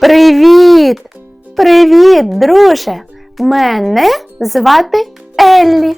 Привіт! Привіт, друже! Мене звати Еллі.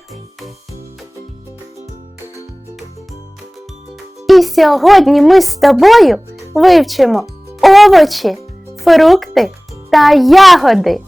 І сьогодні ми з тобою вивчимо овочі, фрукти та ягоди.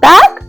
Так?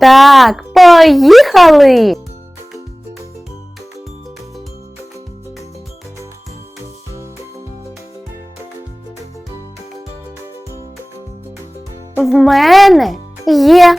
Так, поїхали! В мене є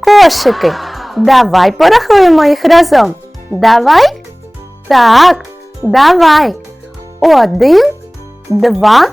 кошики. Давай порахуємо їх разом. Давай? Так, давай. Один, два,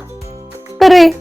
три.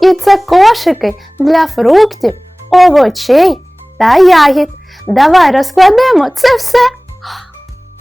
І це кошики для фруктів, овочей та ягід. Давай розкладемо це все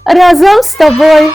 разом з тобою.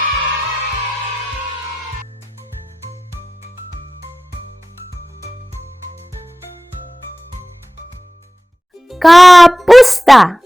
Капуста.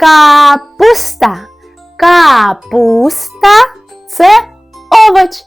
Капуста. Капуста це овоч.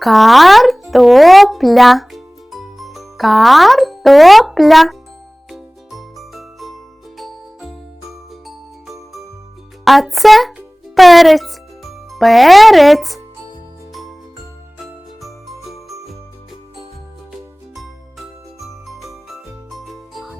Картопля. Картопля. А це перець. Перець.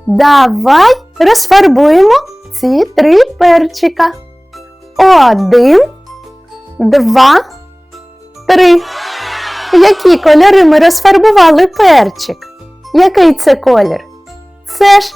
Давай розфарбуємо ці три перчика. Один, два, три. Які кольори ми розфарбували перчик? Який це колір? Це ж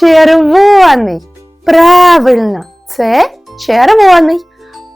червоний. Правильно, це червоний.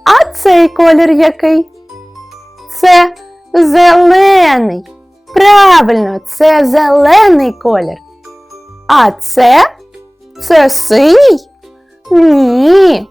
А цей колір який? Це зелений. Правильно, це зелений колір. А це? Це синій? Ні.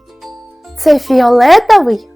Це фіолетовий?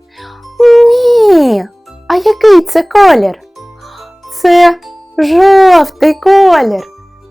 Ні. А який це колір? Це жовтий колір.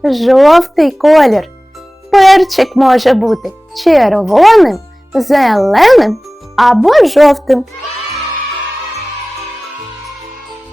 Жовтий колір. Перчик може бути червоним, зеленим або жовтим.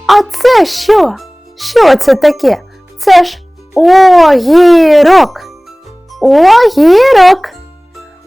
А це що? Що це таке? Це ж огірок. Огірок.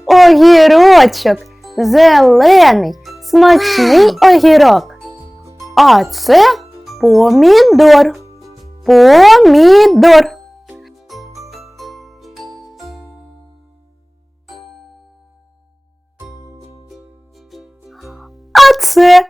Огірочок. Зелений, смачний огірок. А це помідор. Помідор. А це?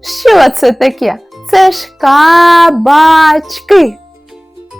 Що це таке? Це ж кабачки.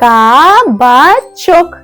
Кабачок.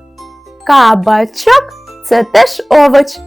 Кабачок це теж овоч.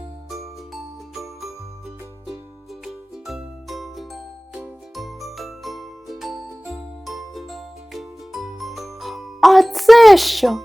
А це що?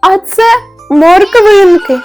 А це морквинки.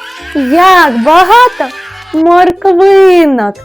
Як багато морквинок.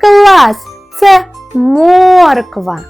Клас! Це морква.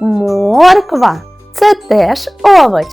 Морква це теж овоч.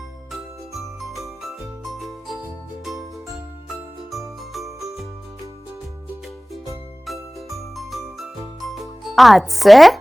А це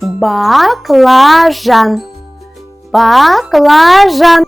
баклажан. Баклажан.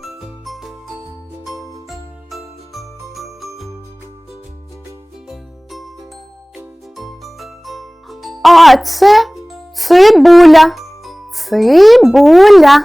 А це цибуля. Цибуля.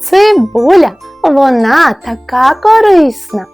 Цибуля. Вона така корисна.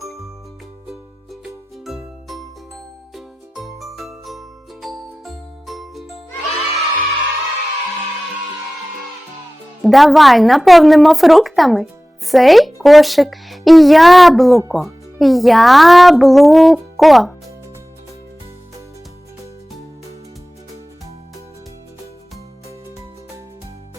Давай наповнимо фруктами цей кошик. Яблуко. Яблуко.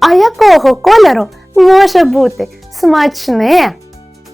А якого кольору може бути смачне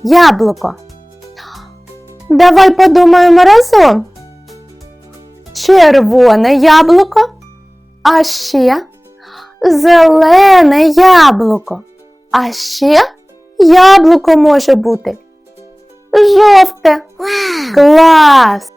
яблуко? Давай подумаємо разом. Червоне яблуко, а ще зелене яблуко. А ще яблуко може бути жовте. Клас!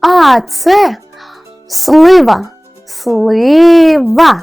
А це слива. Слива.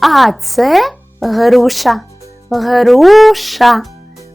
А це груша. Груша.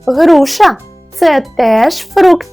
Груша це теж фрукт.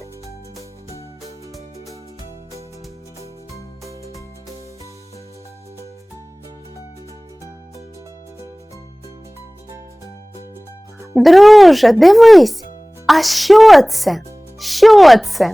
Друже, дивись. А що це? Що це?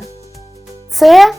Це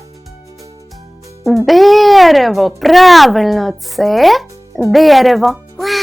дерево. Правильно, це дерево.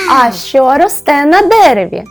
А що росте на дереві?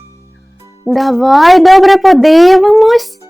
Давай добре подивимось.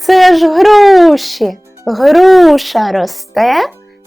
Це ж груші. Груша росте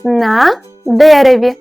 на дереві.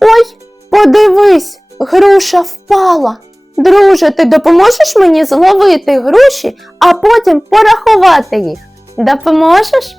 Ой, подивись, груша впала. Друже, ти допоможеш мені зловити груші, а потім порахувати їх? Допоможеш?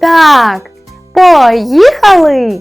Так, поїхали!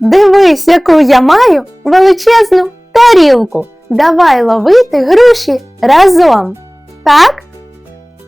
Дивись, яку я маю величезну тарілку. Давай ловити груші разом. Так?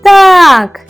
Так.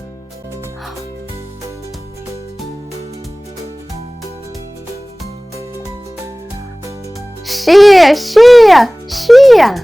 Ще, ще, ще.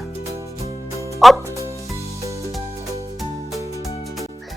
Оп.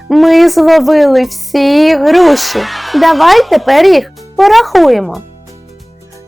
Ми зловили всі груші. Давай тепер їх порахуємо.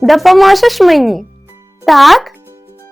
Допоможеш мені? Так?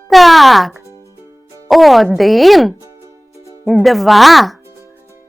Так. Один, два,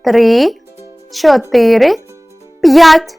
три, чотири, п'ять.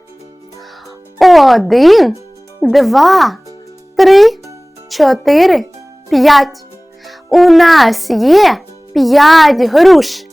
Один, два, три, чотири, п'ять. У нас є п'ять груш.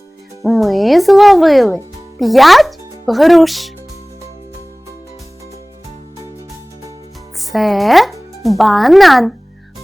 Ми зловили п'ять груш. Це банан.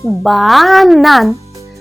Банан.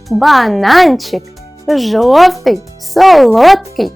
Бананчик. Жовтий, солодкий.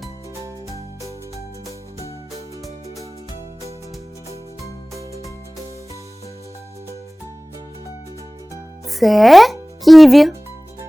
Це ківі.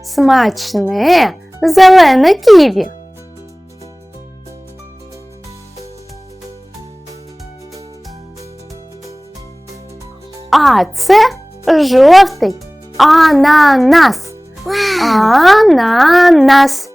Смачне зелене ківі. А це жовтий ананас. Ананас.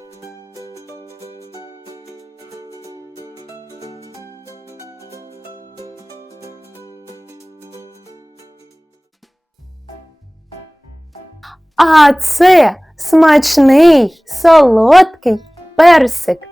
А це смачний, солодкий персик.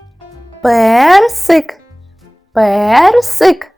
Персик. Персик.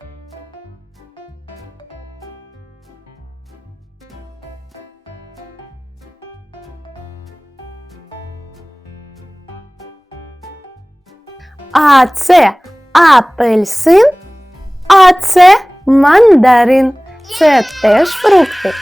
А це апельсин, а це мандарин. Це теж фрукти.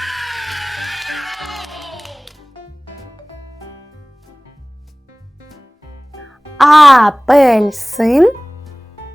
Апельсин,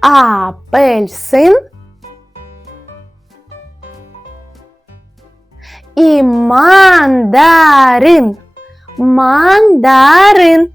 апельсин і мандарин. Мандарин.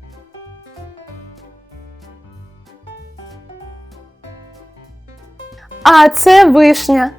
А це вишня.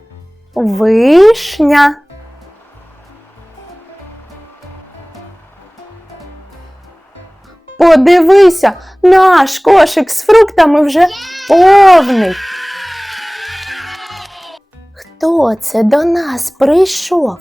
Вишня. Подивися, наш кошик з фруктами вже повний. Хто це до нас прийшов?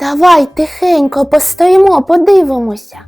Давай тихенько постоїмо, подивимося.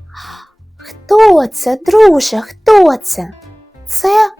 Хто це, друже? Хто це? Це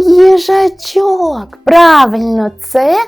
їжачок. Правильно, це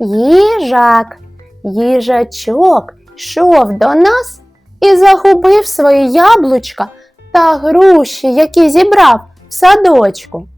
їжак. Їжачок йшов до нас і загубив свої яблучка та груші, які зібрав в садочку.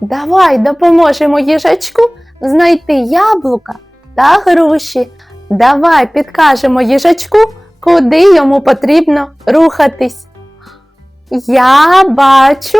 Давай допоможемо їжачку знайти яблука та груші. Давай підкажемо їжачку, куди йому потрібно рухатись. Я бачу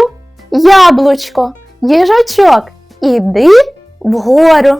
яблучко. Їжачок, іди вгору.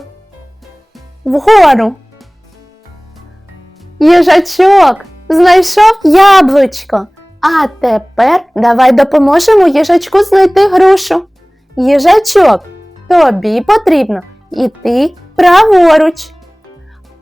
Вгору. Їжачок знайшов яблучко. А тепер давай допоможемо їжачку знайти грушу. Їжачок, тобі потрібно йти праворуч.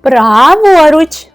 Праворуч.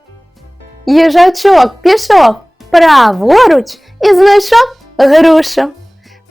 Їжачок пішов праворуч і знайшов грушу.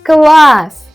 Клас!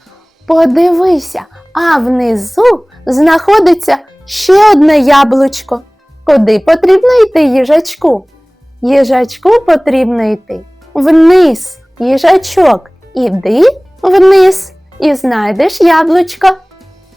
Подивися, а внизу знаходиться ще одне яблучко. Куди потрібно йти їжачку? Їжачку потрібно йти вниз. Їжачок, іди вниз і знайдеш яблучко.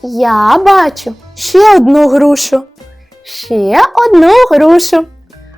Я бачу ще одну грушу. Ще одну грушу.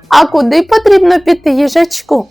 А куди потрібно піти їжачку?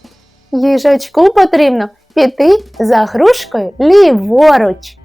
Їжачку потрібно піти за грушкою ліворуч.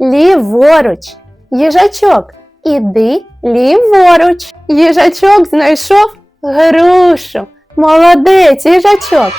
Ліворуч. Їжачок, іди ліворуч. Їжачок знайшов грушу. Молодець, їжачок.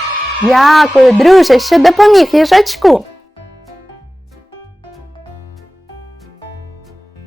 Дякую, друже, що допоміг їжачку.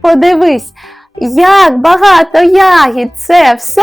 Подивись, як багато ягід це все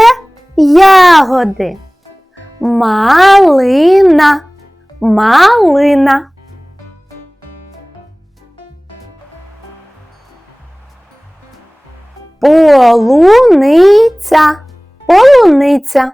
ягоди. Малина. Малина. Полуниця. Полуниця.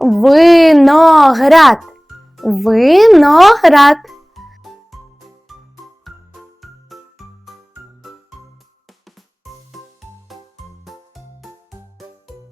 Виноград. Виноград.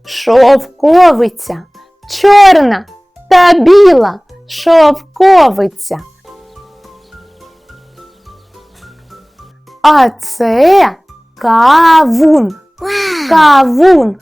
Шовковиця. Чорна та біла шовковиця. А це кавун. Кавун.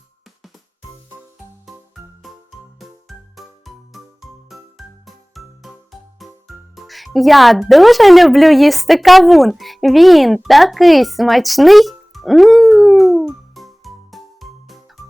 Я дуже люблю їсти кавун. Він такий смачний. м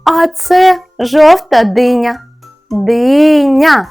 А це жовта диня. Диня.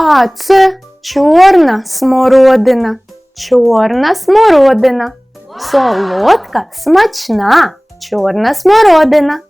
А це чорна смородина. Чорна смородина. Солодка, смачна. Чорна смородина.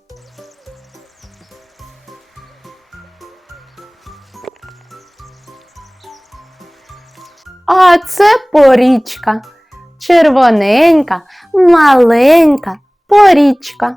А це порічка. Червоненька, маленька порічка.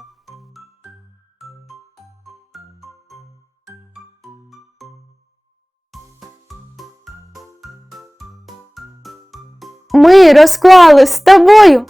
Ми розклали з тобою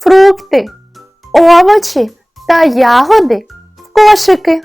фрукти, овочі та ягоди в кошики.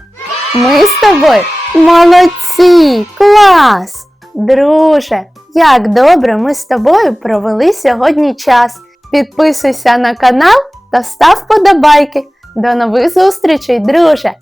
Ми з тобою молодці! Клас! Друже, як добре ми з тобою провели сьогодні час. Підписуйся на канал та став подобайки. До нових зустрічей, друже!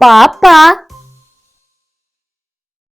Па-па!